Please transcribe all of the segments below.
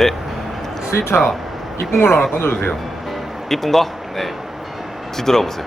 네, 수입차 이쁜 걸로 하나 던져주세요. 이쁜 거 네. 뒤돌아보세요.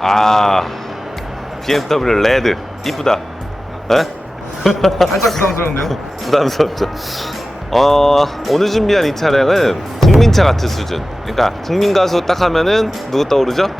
아, BMW 레드 이쁘다. 에? 살짝 부담스러운데요? 부담스럽죠. 어, 오늘 준비한 이 차량은 국민차 같은 수준. 그러니까 국민 가수 딱 하면은 누구 떠오르죠?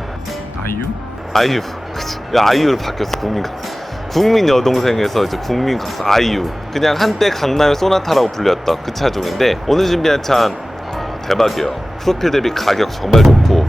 아이유? 아이유. 그치. 야, 아이유로 바뀌었어, 국민 가수. 국민 여동생에서 이제 국민 가수 아이유. 그냥 한때 강남의 소나타라고 불렸던 그 차종인데 오늘 준비한 차는 어, 대박이에요. 프로필 대비 가격 정말 좋고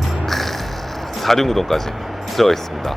4륜구동까지 들어가 있습니다.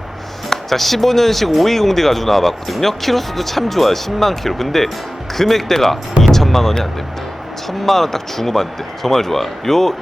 자, 15년식 520D 가지고 나와봤거든요. 키로수도 참 좋아요. 10만 키로. 근데 금액대가 2천만 원이 안 됩니다. 천만 원 딱 중후반대. 정말 좋아요. 요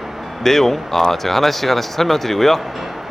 내용 아 제가 하나씩 하나씩 설명드리고요.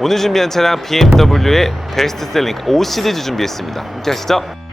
오늘 준비한 차량 BMW의 베스트셀링 5 시리즈 준비했습니다. 함께 하시죠.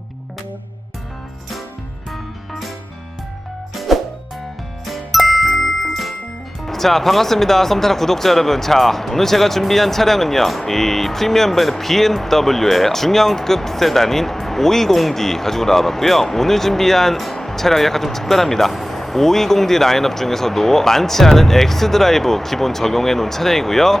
자 반갑습니다. 썸타라 구독자 여러분. 자 오늘 제가 준비한 차량은요 이 프리미엄 브랜드 BMW의 중형급 세단인 520D 가지고 나와봤고요. 오늘 준비한 차량이 약간 좀 특별합니다. 520D 라인업 중에서도 많지 않은 X드라이브 기본 적용해 놓은 차량이고요.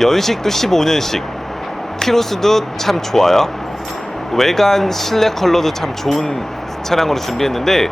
연식도 15년식. 키로수도 참 좋아요. 외관 실내 컬러도 참 좋은 차량으로 준비했는데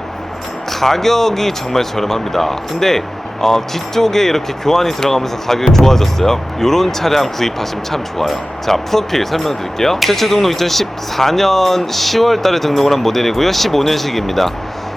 가격이 정말 저렴합니다. 근데 어, 뒤쪽에 이렇게 교환이 들어가면서 가격이 좋아졌어요. 이런 차량 구입하시면 참 좋아요. 자, 프로필 설명드릴게요. 최초 등록 2014년 10월 달에 등록을 한 모델이고요. 15년식입니다.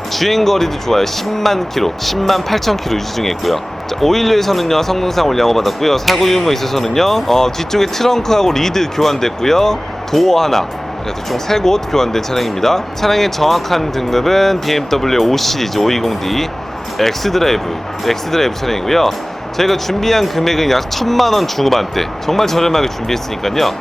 주행거리도 좋아요. 10만 킬로, 10만 8천 킬로 유지 중에 있고요. 자, 오일류에서는요, 성능상 올량호 받았고요. 사고 유무에 있어서는요, 어, 뒤쪽에 트렁크하고 리드 교환됐고요. 도어 하나, 그래서 총 3곳 교환된 차량입니다. 차량의 정확한 등급은 BMW 5 시리즈 520D X드라이브, X드라이브 차량이고요. 저희가 준비한 금액은 약 천만 원 중후반대. 정말 저렴하게 준비했으니까요.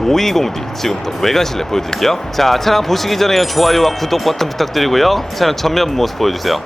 520D 지금부터 외관 실내 보여드릴게요. 자, 차량 보시기 전에 좋아요와 구독 버튼 부탁드리고요. 차량 전면 모습 보여주세요.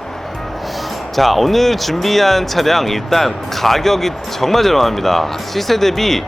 자, 오늘 준비한 차량 일단 가격이 정말 저렴합니다. 시세 대비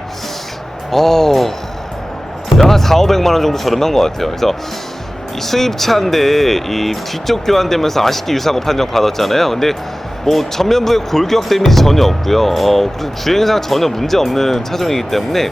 어 약한 4, 500만 원 정도 저렴한 것 같아요. 그래서 이 수입차인데 이 뒤쪽 교환되면서 아쉽게 유사고 판정 받았잖아요. 근데 뭐 전면부에 골격 데미지 전혀 없고요. 어, 주행상 전혀 문제 없는 차종이기 때문에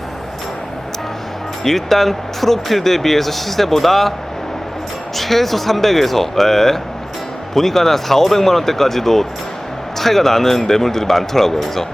일단 프로필 대비해서 시세보다 최소 300에서 예, 보니까 한 4, 500만 원대까지도 차이가 나는 매물들이 많더라고요. 그래서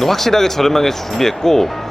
확실하게 저렴하게 준비했고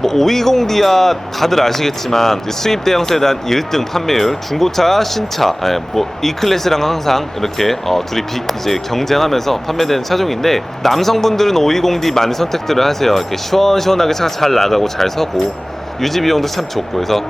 뭐 520D야 다들 아시겠지만 수입 대형 세단 1등 판매율, 중고차, 신차, 예, 뭐 E 클래스랑 항상 이렇게 어, 둘이 비, 이제 경쟁하면서 판매되는 차종인데 남성분들은 520D 많이 선택들을 하세요. 이렇게 시원시원하게 차가 잘 나가고 잘 서고 유지 비용도 참 좋고 그래서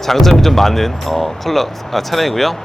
장점이 좀 많은 어, 컬러 아, 차량이고요.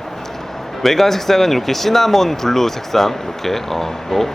외관 색상은 이렇게 시나몬 블루 색상 이렇게 어, 로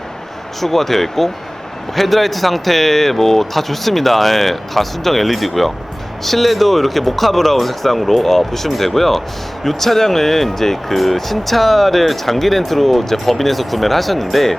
추구가 되어 있고 뭐 헤드라이트 상태 뭐 다 좋습니다. 예, 다 순정 LED고요. 실내도 이렇게 모카 브라운 색상으로 어, 보시면 되고요. 이 차량은 이제 그 신차를 장기 렌트로 이제 법인에서 구매를 하셨는데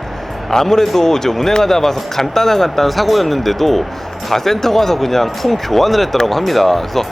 아무래도 이제 운행하다 봐서 간단한 간단한 사고였는데도 다 센터 가서 그냥 통 교환을 했더라고 합니다. 그래서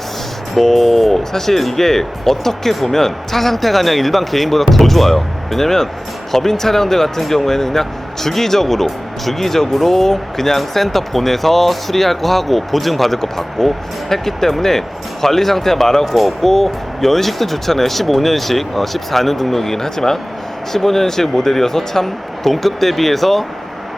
뭐 사실 이게 어떻게 보면 차 상태가 그냥 일반 개인보다 더 좋아요. 왜냐면 법인 차량들 같은 경우에는 그냥 주기적으로 주기적으로 그냥 센터 보내서 수리할 거 하고 보증 받을 거 받고 했기 때문에 관리 상태가 말할 거 없고 연식도 좋잖아요. 15년식, 어, 14년 등록이긴 하지만 15년식 모델이어서 참 동급 대비해서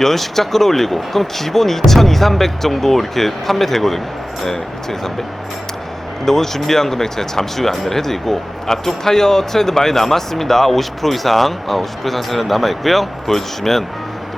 연식 쫙 끌어올리고 그럼 기본 2,200, 300 정도 이렇게 판매되거든요. 네, 2,200. 근데 오늘 준비한 금액 제가 잠시 후에 안내를 해드리고 앞쪽 타이어 트레드 많이 남았습니다. 50% 이상 어, 50% 이상 차량 남아 있고요. 보여주시면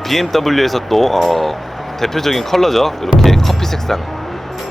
BMW에서 또 어, 대표적인 컬러죠. 이렇게 커피 색상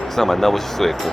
색상 만나보실 수가 있고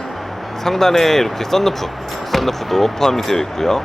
상단에 이렇게 썬루프 썬루프도 포함이 되어 있고요.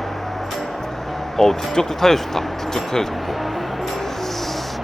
어 뒤쪽도 타이어 좋다. 뒤쪽 타이어 좋고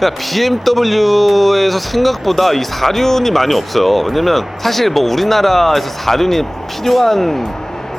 그러니까 BMW에서 생각보다 이 사륜이 많이 없어요. 왜냐면 사실 뭐 우리나라에서 사륜이 필요한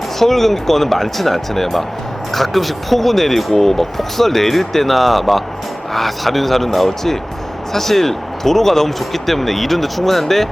서울 경기권은 많지는 않잖아요. 막 가끔씩 폭우 내리고 막 폭설 내릴 때나 막아 사륜 사륜 나오지. 사실 도로가 너무 좋기 때문에 이륜도 충분한데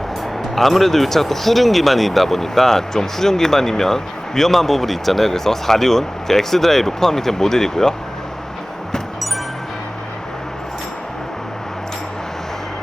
아무래도 이 차가 또 후륜 기반이다 보니까 좀 후륜 기반이면 위험한 부분이 있잖아요. 그래서 사륜 이렇게 엑스 드라이브 포함이 된 모델이고요.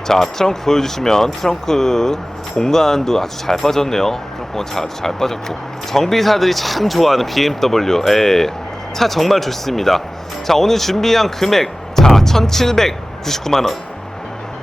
자 트렁크 보여주시면 트렁크 공간도 아주 잘 빠졌네요. 트렁크 공간 잘, 아주 잘 빠졌고. 정비사들이 참 좋아하는 BMW 예, 차 정말 좋습니다. 자 오늘 준비한 금액. 자 1799만원.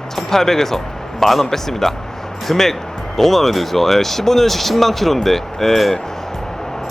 1800에서 만원 뺐습니다. 금액 너무 마음에 들죠? 예, 15년식 10만 킬로인데. 예,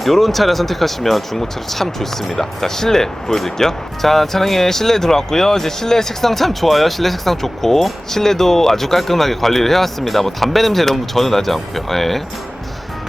요런 차를 선택하시면 중고차로 참 좋습니다. 자, 실내 보여드릴게요. 자, 차량에 실내 들어왔고요. 이제 실내 색상 참 좋아요. 실내 색상 좋고. 실내도 아주 깔끔하게 관리를 해왔습니다. 뭐 담배 냄새 이런 거 전혀 나지 않고요. 예.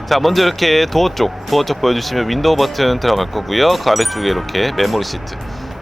자, 먼저 이렇게 도어 쪽, 도어 쪽 보여주시면 윈도우 버튼 들어갈 거고요. 그 아래쪽에 이렇게 메모리 시트,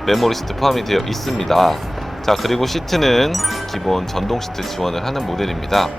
메모리 시트 포함이 되어 있습니다. 자, 그리고 시트는 기본 전동 시트 지원을 하는 모델입니다.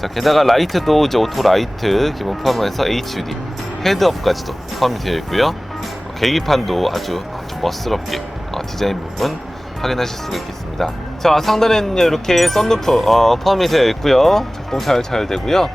자, 게다가 라이트도 이제 오토 라이트 기본 포함해서 HUD 헤드업까지도 포함이 되어 있고요. 어, 계기판도 아주 아주 멋스럽게 어, 디자인 부분 확인하실 수가 있겠습니다. 자, 상단에는 이렇게 썬루프 어, 포함이 되어 있고요. 작동 잘 잘 되고요.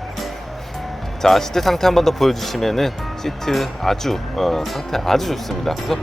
자, 시트 상태 한번 더 보여주시면은 시트 아주 어, 상태 아주 좋습니다. 그래서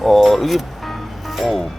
어, 여기 오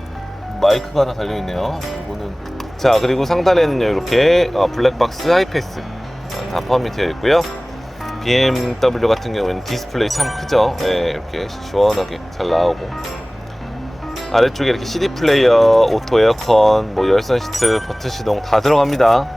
마이크가 하나 달려 있네요. 이거는 자 그리고 상단에는 이렇게 어, 블랙박스 하이패스 어, 다 포함이 되어 있고요. BMW 같은 경우에는 디스플레이 참 크죠. 예, 이렇게 시원하게 잘 나오고 아래쪽에 이렇게 CD 플레이어, 오토 에어컨, 뭐 열선 시트, 버튼 시동 다 들어갑니다.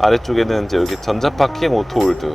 아래쪽에는 이제 여기 전자 파킹, 오토 홀드,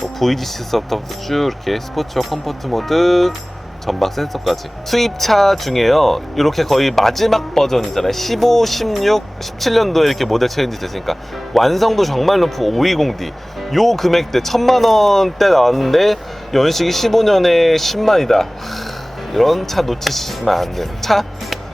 뭐 VGC 서부터 쭉 이렇게 스포츠와 컴포트 모드, 전방 센서까지. 수입차 중에요. 이렇게 거의 마지막 버전이잖아요. 15, 16, 17년도에 이렇게 모델 체인지 됐으니까 완성도 정말 높은 520D. 요 금액대 천만 원대 나왔는데 연식이 15년에 10만이다. 이런 차 놓치시면 안 돼요. 차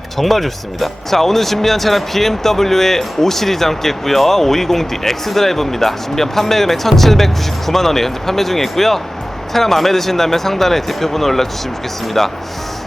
정말 좋습니다. 자, 오늘 준비한 차는 BMW의 5 시리즈 함께 했고요. 520D X 드라이브입니다. 준비한 판매 금액 1,799만 원에 현재 판매 중에 있고요. 차량 마음에 드신다면 상단에 대표번호 연락 주시면 좋겠습니다.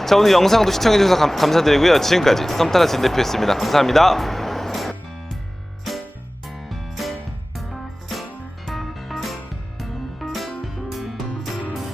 자, 오늘 영상도 시청해 주셔서 감, 감사드리고요. 지금까지 썸타라 진 대표였습니다. 감사합니다.